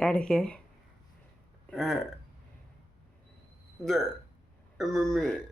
యాడికి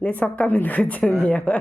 నీ సొక్క మీద కూర్చొని మియావు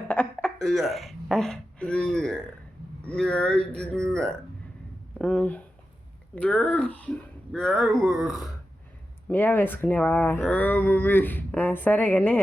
ఉమ్. మియా వేసుకునేవా ఆ, సరే కానీ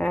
ఆ,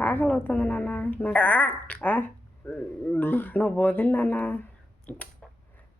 ఆకలి అవుతుంది నాన్న నాకు ఆ? నువ్వు పోదిన్ నాన్న.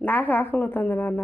నాకు ఆకలి అవుతుంది నాన్న.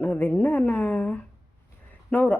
నువ్వు తిన్నానా? నువ్వు.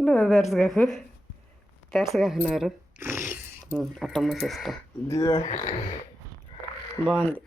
నువ్వు తెరచుగాకు తెరచుగాకున్నారు అట్ట మూసేసుకో బాగుంది.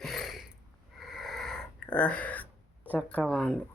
చక్కగా బాగుంది.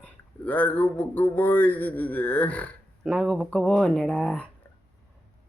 నాకు బుక్క పోన్నాడా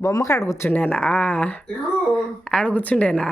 బొమ్మ కాడ కూర్చుండేనా? ఆడ కూర్చుండేనా?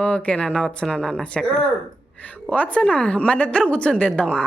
ఓకే నాన్న వచ్చనా నాన్న చక్కర వచ్చనా? మన ఇద్దరం కూర్చొని తెద్దామా?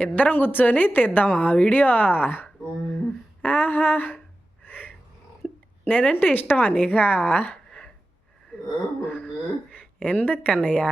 ఇద్దరం కూర్చొని తెద్దామా వీడియో? ఆహా. నేనంటే ఇష్టమా నీకా? ఎందుకు కన్నయ్యా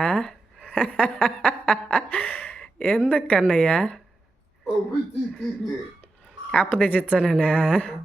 ఎందుకు కన్నయ్యా అప్పు తెచ్చిచ్చానేనా ఆ,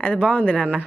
అది బాగుంది నాన్న.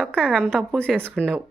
చొక్కా అంతా పూసేసుకున్నావు.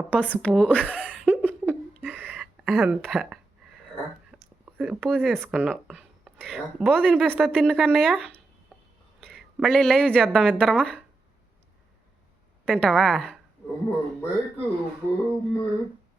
పసుపు. అంతా. పూసేసుకున్నావు. బో తినిపిస్తా తిన్ను కన్నయ్య. మళ్ళీ లైవ్ చేద్దాం ఇద్దరమా? తింటావా?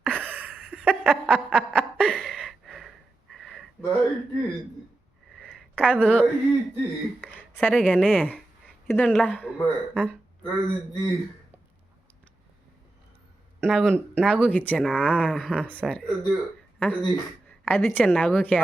కాదు. సరే కానీ ఇదండ్లా? నాగు నాగుకి ఇచ్చానా సరే. అది ఇచ్చాను నాగుకి?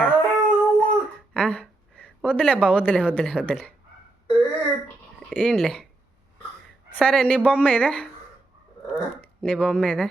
వద్దులే బా వద్దులే వద్దులే వద్దులే. ఏంలే సరే నీ బొమ్మ ఏదే? నీ బొమ్మ ఏదే?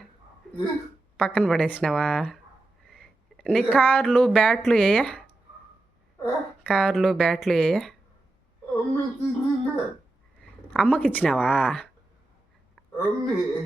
పక్కన పడేసినావా? నీ కార్లు బ్యాట్లు ఏయా? కార్లు బ్యాట్లు ఏయా? అమ్మకి ఇచ్చినావా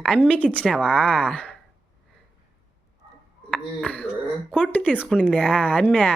అమ్మికి ఇచ్చినావా కొట్టి తీసుకునిందా అమ్మా?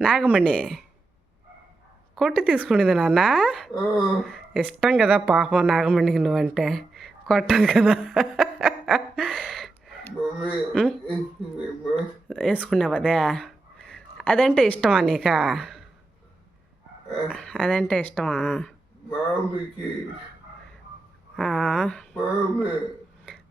నాగమణి కొట్టి తీసుకునేది నాన్న? ఇష్టం కదా పాపం నాగమణికి నువ్వంటే. కొట్టదు కదా. వేసుకున్నావు అదే? అదంటే ఇష్టమా నీకా? అదంటే ఇష్టమా?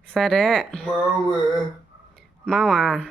సరే. మావా?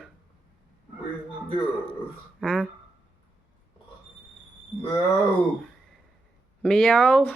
మియావ్.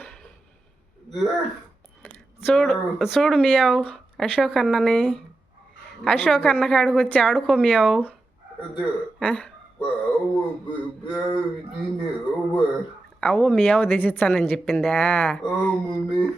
చూడు చూడు మియావ్. అశోక్ అన్నని. అశోక్ అన్న కాడికి వచ్చి ఆడుకో మియావ్. అవ్వ మియావ్ తెచ్చిచ్చానని చెప్పిందా?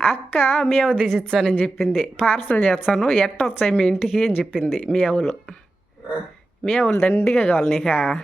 అక్క మియావ్ తెచ్చిచ్చానని చెప్పింది. పార్సల్ చేస్తాను ఎట్ట వచ్చాయి మీ ఇంటికి అని చెప్పింది మియావులు. మియావులు దండిగా కావాలి నీకా.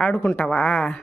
ఆడుకుంటావా?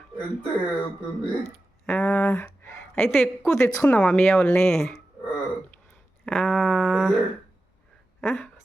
అయితే ఎక్కువ తెచ్చుకుందామా మియావుల్ని?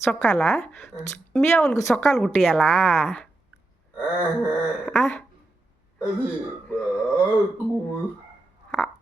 చొక్కాలా? చ- మియావులకు చొక్కాలు కుట్టియాలా?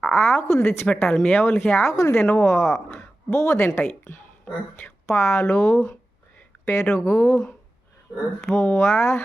ఆకులు తెచ్చిపెట్టాలి మీ ఆవులకి. ఆకులు తినవు బువ్వ తింటాయి. పాలు పెరుగు బువ్వ.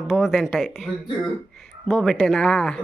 బువ్వ? తింటాయి. బువ్వ పెట్టానా?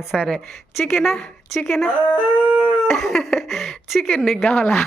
సరే. చికెనా? చికెనా? చికెన్ నీకు కావాలా?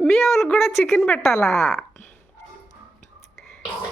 మీ కూడా చికెన్ పెట్టాలా?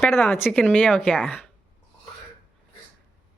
పెడదామా చికెన్ మియావుకా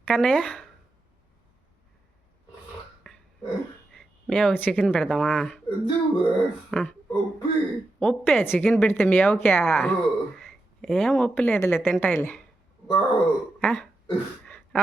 కన్నయ్య? మియావుకి చికెన్ పెడదామా? ఒప్పే చికెన్ పెడితే మియావుకా ఏం ఉప్పు లేదులే తింటాయిలే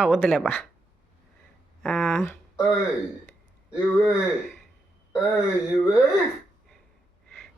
వద్దులేబా ఇవే ఇవే.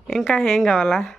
ఇంకా ఏం కావాలా?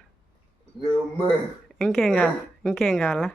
ఇంకేం కావాలి ఇంకేం కావాలా?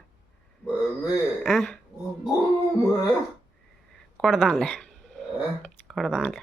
కొడదాంలే. కొడదాంలే.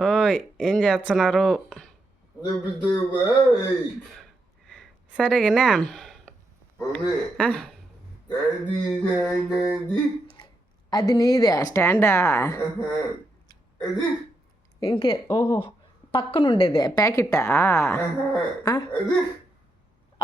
ఓయ్ ఏం చేస్తున్నారు? సరేగానే? అది నీదే స్టాండా. ఇంకే ఓహో. పక్కన ఉండేదే ప్యాకెటా ఆ?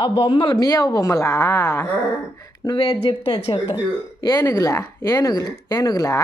బొమ్మలు మీయవ బొమ్మలా? నువ్వేది చెప్తే చెప్తా. ఏనుగులా? ఏనుగులు ఏనుగులా?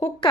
కుక్క?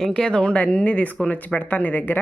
ఇంకేదో ఉండు అన్నీ తీసుకొని వచ్చి పెడతాను నీ దగ్గర.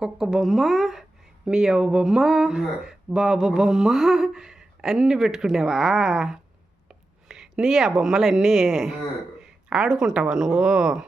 కుక్క బొమ్మ మీ అవ్వ బొమ్మ బాబు బొమ్మ అన్నీ పెట్టుకునేవా? నీ ఆ. బొమ్మలన్నీ ఆడుకుంటావా నువ్వు?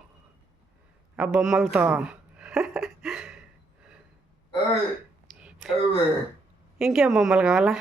ఆ బొమ్మలతో. ఇంకేం బొమ్మలు కావాలా?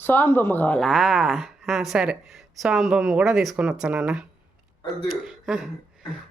స్వామి బొమ్మ కావాలా? సరే. స్వామి బొమ్మ కూడా తీసుకొని వచ్చా నాన్న.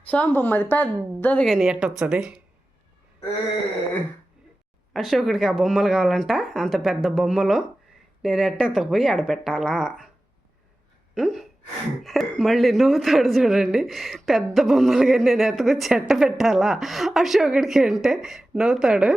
స్వామి బొమ్మ అది పెద్దది కానీ ఎట్టొచ్చది? అశోకుడికి ఆ బొమ్మలు కావాలంట. అంత పెద్ద బొమ్మలు. నేను ఎట్టెత్తకపోయి ఆడపెట్టాలా? మళ్ళీ నవ్వుతాడు చూడండి. పెద్ద బొమ్మలుగా నేను ఎత్తుకొచ్చి ఎట్ట పెట్టాలా? అశోకుడికి అంటే నవ్వుతాడు.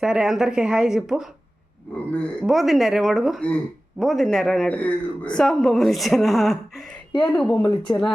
సరే అందరికీ హాయ్ చెప్పు. బోధిన్నారేమో అడుగు బోధిన్నారా అని అడుగు స్వామి బొమ్మలు ఇచ్చానా? ఏనుగు బొమ్మలు ఇచ్చానా?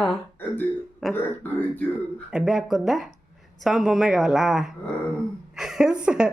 బ్యాగ్ కొద్దా? స్వామి బొమ్మే కావాలా? సరే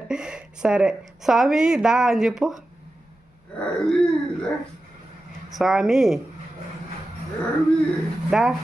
సరే. స్వామి దా అని చెప్పు. స్వామి. దా.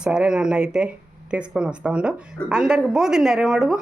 సరే నాన్న అయితే తీసుకొని వస్తా ఉండు. అందరికి బో తిన్నారేమో అడుగు.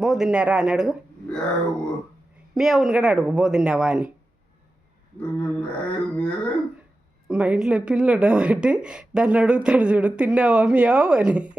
బో తిన్నారా అని అడుగు. మీ అవును కూడా అడుగు బో తిన్నావా అని. మా ఇంట్లో పిల్లడు ఒకటి దాన్ని అడుగుతాడు చూడు తిన్నావా మీ అని.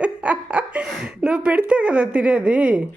నువ్వు పెడితే కదా తినేది.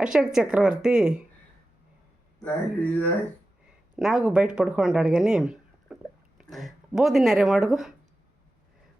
అశోక్ చక్రవర్తి. నాకు బయట పడుకుంటాడు కానీ బో తిన్నారేమో అడుగు.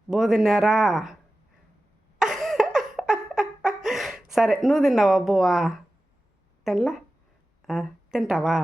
బో తిన్నారా? సరే నువ్వు తిన్నావా బువా? తినలా? తింటావా?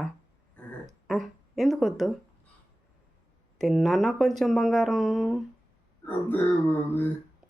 ఎందుకు వద్దు? తిన్నానా కొంచెం బంగారం?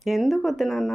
ఎందుకు వద్దు నాన్న?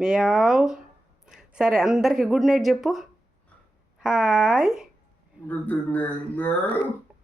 మియావ్. సరే అందరికి గుడ్ నైట్ చెప్పు. హాయ్.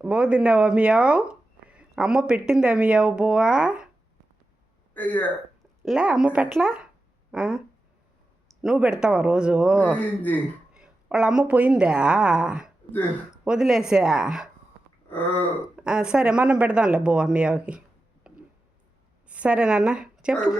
బో తిన్నావా మియావ్? అమ్మ పెట్టిందా మియావ్ బోవా? లే అమ్మ పెట్లా ఆ? నువ్వు పెడతావా రోజు? వాళ్ళ అమ్మ పోయిందా? వదిలేసా? సరే మనం పెడదాంలే బోవా మియావ్కి. సరే నాన్న చెప్పు.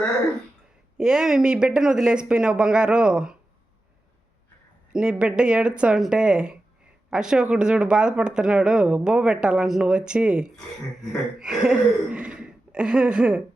ఏమి మీ బిడ్డను వదిలేసిపోయినావు బంగారు? నీ బిడ్డ ఏడుచు అంటే అశోకుడు చూడు బాధపడుతున్నాడు బో పెట్టాలంట నువ్వు వచ్చి.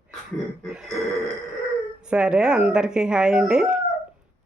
సరే అందరికీ హాయ్ అండి.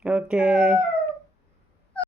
ఓకే.